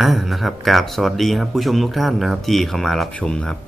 อ่านะครับกราบสวัสดีครับผู้ชมทุกท่านนะครับที่เข้ามารับชมนะครับ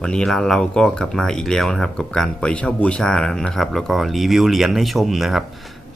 วันนี้ร้านเราก็กลับมาอีกแล้วนะครับ กับการปล่อยเช่าบูชานะครับ แล้วก็รีวิวเหรียญให้ชมนะครับ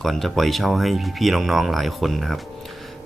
ก่อนจะปล่อยเช่าให้พี่ๆน้องๆหลายคนนะครับ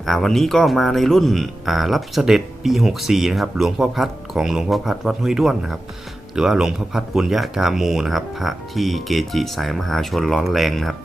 อ่าวันนี้ก็มาในรุ่นอ่ารับเสด็จปี 64 นะครับ หลวงพ่อพัดของหลวงพ่อพัดวัดห้วยด้วนนะครับ หรือว่าหลวงพ่อพัดปุญญากาโมนะครับ พระที่เกจิสายมหาชนร้อนแรงนะครับ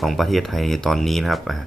ของประเทศไทยในตอนนี้นะครับอ่า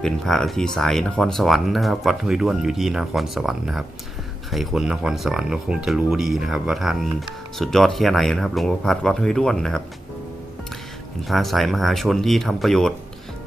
เป็นพระที่สายนครสวรรค์นะครับ วัดห้วยด้วนอยู่ที่นครสวรรค์นะครับ ใครคนนครสวรรค์ก็คงจะรู้ดีนะครับ ว่าท่านสุดยอดแค่ไหนนะครับหลวงพ่อพัดวัดห้วยด้วนนะครับ เป็นพระสายมหาชนที่ทำประโยชน์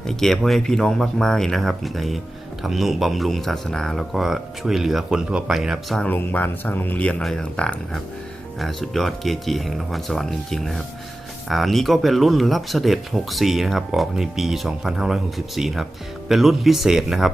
ให้แก่พ่อแม่พี่น้องมากมายนะครับ ในทำนุบำรุงศาสนา แล้วก็ช่วยเหลือคนทั่วไปนะครับ สร้างโรงพยาบาลสร้างโรงเรียนอะไรต่างๆนะครับสุดยอดเกจิแห่งนครสวรรค์จริงๆนะครับ อันนี้ก็เป็นรุ่นรับเสด็จ 64 นะครับ ออกในปี 2564นะครับ เป็นรุ่นพิเศษนะครับ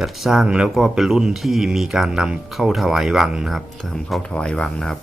จัดสร้างแล้วก็เป็นรุ่นที่มีการนำเข้าถวายวังนะครับทำเข้าถวายวังนะครับ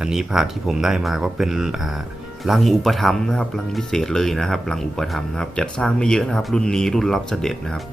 อันนี้พระที่ผมได้มาก็เป็นอ่าลังอุปธรรมนะครับลังพิเศษเลยนะครับลังอุปธรรมนะครับ จัดสร้างไม่เยอะนะครับ รุ่นนี้รุ่นรับเสด็จนะครับ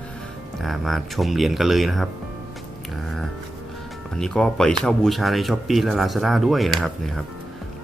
มาชมเหรียญกันเลยนะครับอ,อันนี้ก็ปล่อยเช่าบูชาในช้อปปี้และลาซาด้าด้วยนะครับเนี่ยครับ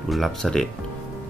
รุ่นรับเสด็จ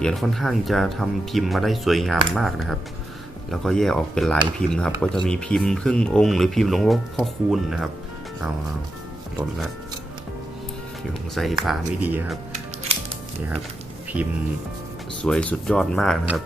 รียญค่อนข้างจะทำพิมพ์มาได้สวยงามมากนะครับ แล้วก็แยกออกเป็นหลายพิมพ์นะครับ ก็จะมีพิมพ์ครึ่งองค์หรือพิมพ์หลวงพ่อคูณนะครับเอาเอาหล่นละอยู่ใส่ฝาไม่ดีนะครับนี่ครับ พิมพ์สวยสุดยอดมากนะครับ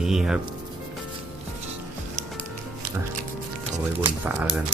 นี่ครับเอาไว้บนฝาแล้วกัน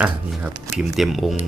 อะนี่ครับพิมพ์เต็มองค์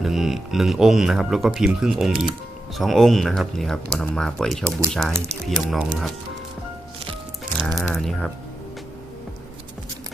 หนึ่งหนึ่งองค์นะครับ แล้วก็พิมพ์ครึ่งองค์อีก สององค์นะครับนี่ครับนำมาปล่อยเช่าบูชาให้พี่ๆน้องๆนะครับอ่านี่ครับ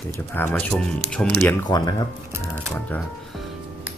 เดี๋ยวจะพามาชมชมเหรียญก่อนนะครับอ่าก่อนจะ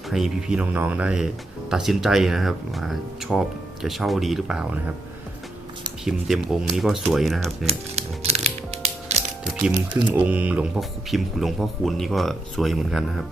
ให้พี่ๆน้องๆได้ตัดสินใจนะครับว่าชอบจะเช่าดีหรือเปล่านะครับ พิมพ์เต็มองค์นี้ก็สวยนะครับเนี่ยแต่พิมพ์ครึ่งองค์หลวงพ่อพิมพ์หลวงพ่อคูณนี่ก็สวยเหมือนกันนะครับ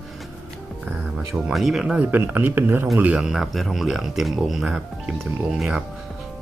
มาชม อันนี้น่าจะเป็นอันนี้เป็นเนื้อทองเหลืองนะครับ เนื้อทองเหลืองเต็มองค์นะครับพิมพ์เต็มองค์เนี่ยครับ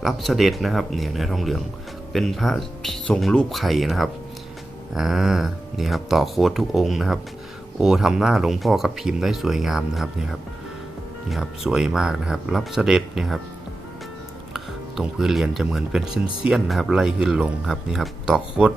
รับเสด็จนะครับเนี่ยเนื้อทองเหลือง เป็นพระทรงรูปไข่นะครับอ่านี่ครับต่อโค้ดทุกองค์นะครับ โอทำหน้าหลวงพ่อกับพิมพ์ได้สวยงามนะครับนี่ครับนี่ครับสวยมากนะครับ รับเสด็จเนี่ยครับตรงพื้นเหรียญจะเหมือนเป็นเส้นๆนะครับไล่ขึ้นลงครับนี่ครับต่อโค้ด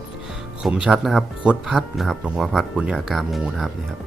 คมชัดนะครับโค้ดพัดนะครับหลวงพ่อพัดปุญญากาโมนะครับนี่ครับ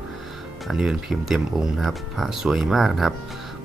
อันนี้เป็นพิมพ์เต็มองค์นะครับพระสวยมากนะครับ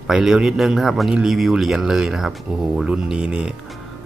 ไปเร็วนิดนึงนะครับ วันนี้รีวิวเหรียญเลยนะครับโอ้โหรุ่นนี้นี่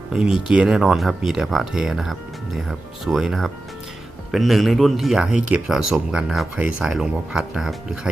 ไม่มีเกียร์แน่นอนครับ มีแต่พระแท้นะครับนี่ครับสวยนะครับ เป็นหนึ่งในรุ่นที่อยากให้เก็บสะสมกันนะครับ ใครสายหลวงพ่อพัดนะครับ หรือใคร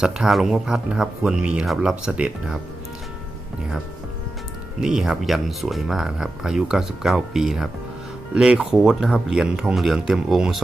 ศรัทธาหลวงพ่อพัดนะครับ ควรมีนะครับรับเสด็จนะครับนี่ครับ นี่ครับยันสวยมากนะครับ อายุ 99 ปีนะครับเลขโค้ดนะครับเหรียญทองเหลืองเต็มองค์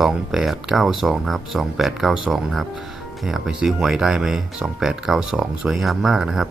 2892นะครับ2892นะครับ เนี่ยไปซื้อหวยได้ไหม2892 สวยงามมากนะครับ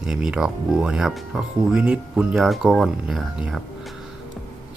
เนี่ยมีดอกบัวนะครับพระครูวินิตปุญญากรเนี่ยนี่ครับ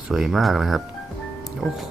สวยมากนะครับโอ้โห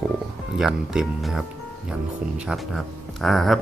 ยันเต็มนะครับ ยันคมชัดนะครับอ่าครับ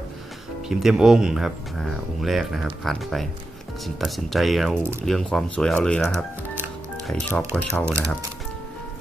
พิมพ์เต็มองค์นะครับอ่าองค์แรกนะครับ ผ่านไปตัดสินใจเอาเรื่องความสวยเอาเลยนะครับ ใครชอบก็เช่านะครับ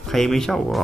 ใครไม่เช่าก็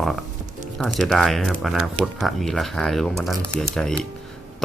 น่าเสียดายนะครับ อนาคตพระมีราคาหรือว่ามานั่งเสียใจ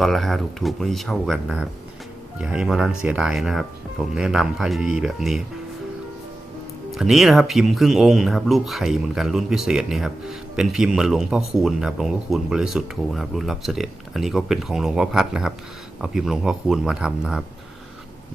ตอนราคาถูกๆไม่เช่ากันนะครับ อย่าให้มานั่งเสียดายนะครับ ผมแนะนำผ้าดีๆแบบนี้ อันนี้นะครับพิมพ์ครึ่งองค์นะครับ รูปไข่เหมือนกันรุ่นพิเศษนี่ครับเป็นพิมพ์เหมือนหลวงพ่อคูณนะครับหลวงพ่อคูณบริสุทธิ์โทนะครับรุ่นรับเสด็จ อันนี้ก็เป็นของหลวงพ่อพัดนะครับ เอาพิมพ์หลวงพ่อคูณมาทำนะครับ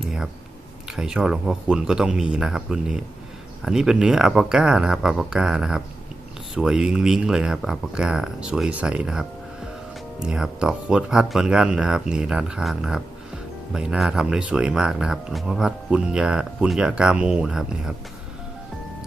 นี่ครับใครชอบหลวงพ่อคูณก็ต้องมีนะครับ รุ่นนี้ อันนี้เป็นเนื้ออัปาก้านะครับอัปาก้านะครับ สวยวิงวิงเลยนะครับอัปาก้าสวยใสนะครับ นี่ครับต่อโคดพัดเหมือนกันนะครับนี่ด้านข้างนะครับ ใบหน้าทำได้สวยมากนะครับหลวงพ่อพัดปุญญาปุญญากาโมนะครับนี่ครับ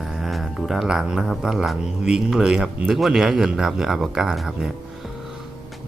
อ่าดูด้านหลังนะครับ ด้านหลังวิ้งเลยครับ นึกว่าเนื้อเงินนะครับเนื้ออาบาก้านะครับเนี่ย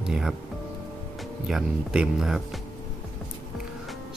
นี่ครับ ยันเต็มนะครับ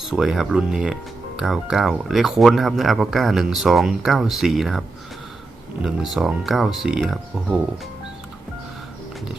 สวยครับรุ่นนี้ 99 เลขโค้ดนะครับเนื้ออาบาก้า 1294 นะครับ 1294 ครับโอ้โห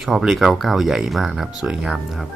ชอบเลขเก้าเก้าใหญ่มากนะครับ สวยงามนะครับ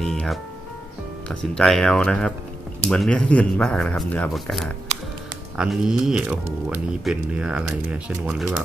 นี่ครับ ตัดสินใจเอานะครับ เหมือนเนื้อเงินมากนะครับ เนื้อปากกาอันนี้โอ้โหอันนี้เป็นเนื้ออะไรเนี่ยชนวนหรือเปล่า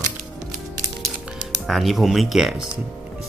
อันนี้ผมไม่แกะ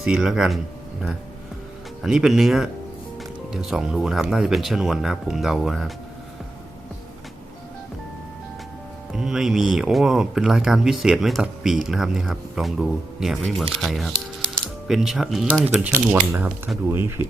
ซีนแล้วกันนะ อันนี้เป็นเนื้อ เดี๋ยวส่องดูนะครับ น่าจะเป็นชนวนนะครับ ผมเดานะครับไม่มี โอ้ เป็นรายการพิเศษไม่ตัดปีกนะครับนี่ครับ ลองดู เนี่ยไม่เหมือนใครนะครับ เป็นชะน่าจะเป็นชนวนนะครับ ถ้าดูไม่ผิด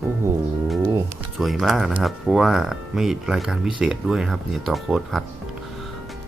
โอ้โห สวยมากนะครับ เพราะว่าไม่รายการพิเศษด้วยนะครับ เนี่ยต่อโค้ดพัด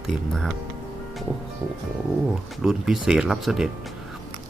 เต็มนะครับ โอ้โห รุ่นพิเศษรับเสด็จ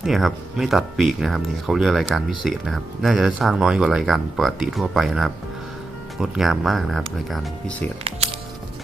เนี่ยครับ ไม่ตัดปีกนะครับ เนี่ยเขาเรียกรายการพิเศษนะครับ น่าจะสร้างน้อยกว่ารายการปกติทั่วไปนะครับ งดงามมากนะครับ รายการพิเศษ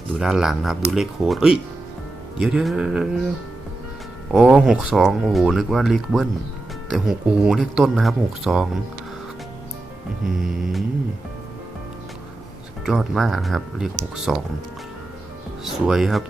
ดูด้านหลังนะครับ ดูเลขโค้ดเอ้ยเยวเดี๋ยวเดี๋ยวเดี๋ยว โอ้หกสองโอ้โหนึกว่าเลขเบิ้ลแต่หกโอ้โหเลขต้นนะครับหกสองหือสุดยอดมากครับ เลขหกสองสวยครับ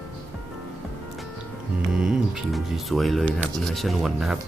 อืมผิวสวยเลยนะครับ เนื้อชนวนนะครับ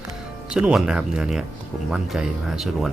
ชนวนนะครับ เนื้อเนี่ยผมมั่นใจว่าชนวน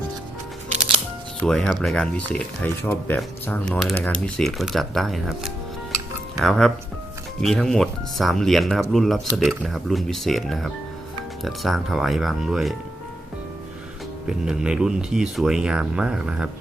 สวยครับรายการพิเศษใครชอบแบบสร้างน้อยรายการพิเศษก็จัดได้นะครับเอาครับ มีทั้งหมด 3 เหรียญนะครับ รุ่นรับเสด็จนะครับ รุ่นพิเศษนะครับ จัดสร้างถวายบังด้วย เป็นหนึ่งในรุ่นที่สวยงามมากนะครับ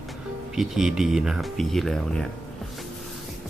พิธีดีนะครับ ปีที่แล้วเนี่ย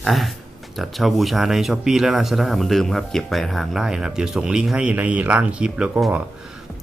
อะจัดเช่าบูชาในช้อปปีและ Lazada เหมือนเดิมครับ เก็บปลายทางได้นะครับ เดี๋ยวส่งลิงก์ให้ในล่างคลิปแล้วก็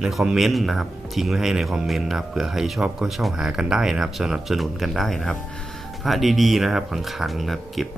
ในคอมเมนต์นะครับ ทิ้งไว้ให้ในคอมเมนต์นะครับเผื่อใครชอบก็เช่าหากันได้นะครับ สนับสนุนกันได้นะครับพระดีๆนะครับขังๆนะครับ เก็บ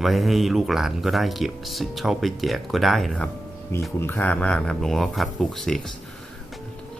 ไว้ให้ลูกหลานก็ได้เก็บเช่าไปแจกก็ได้นะครับ มีคุณค่ามากนะครับหลวงพ่อพัดปลูกเสก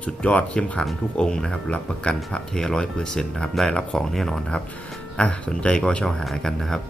สุดยอดเข้มขังทุกองค์นะครับ รับประกันพระเทร้อยเปอร์เซ็นต์นะครับ ได้รับของแน่นอนนะครับอะสนใจก็เช่าหากันนะครับ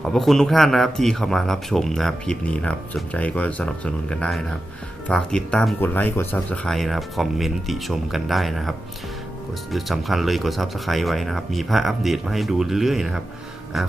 ขอบพระคุณทุกท่านนะครับที่เข้ามารับชมนะครับคลิปนี้นะครับ สนใจก็สนับสนุนกันได้นะครับ ฝากติดตามกดไลค์กด Subscribe นะครับคอมเมนต์ติชมกันได้นะครับกดสำคัญเลยกด Subscribe ไว้นะครับ มีภาพอัปเดตมาให้ดูเรื่อยๆนะครับ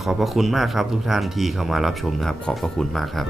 ขอบพระคุณมากครับทุกท่านที่เข้ามารับชมนะครับ ขอบพระคุณมากครับ